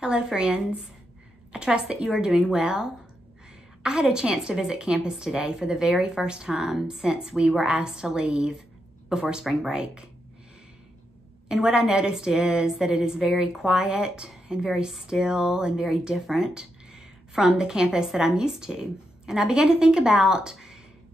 Hello, friends. I trust that you are doing well. I had a chance to visit campus today for the very first time since we were asked to leave before spring break. And what I noticed is that it is very quiet and very still and very different from the campus that I'm used to. And I began to think about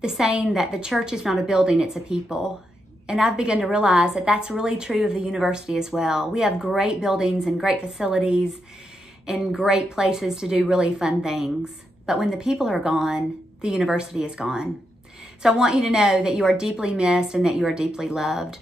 the saying that the church is not a building, it's a people. And I've begun to realize that that's really true of the university as well. We have great buildings and great facilities and great places to do really fun things. But when the people are gone, the university is gone. So I want you to know that you are deeply missed and that you are deeply loved.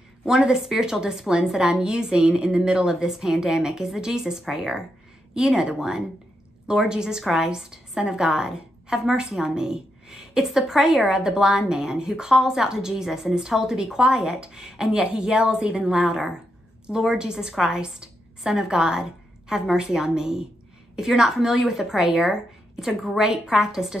One of the spiritual disciplines that I'm using in the middle of this pandemic is the Jesus prayer. You know the one. Lord Jesus Christ, Son of God, have mercy on me. It's the prayer of the blind man who calls out to Jesus and is told to be quiet, and yet he yells even louder Lord Jesus Christ, Son of God, have mercy on me. If you're not familiar with the prayer, it's a great practice to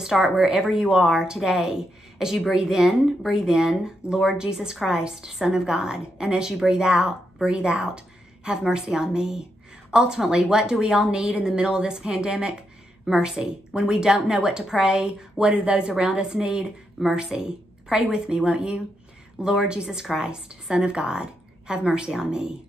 start wherever you are today. As you breathe in, breathe in, Lord Jesus Christ, Son of God. And as you breathe out, breathe out, have mercy on me. Ultimately, what do we all need in the middle of this pandemic? Mercy. When we don't know what to pray, what do those around us need? Mercy. Pray with me, won't you? Lord Jesus Christ, Son of God, have mercy on me.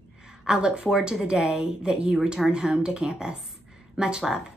I look forward to the day that you return home to campus. Much love.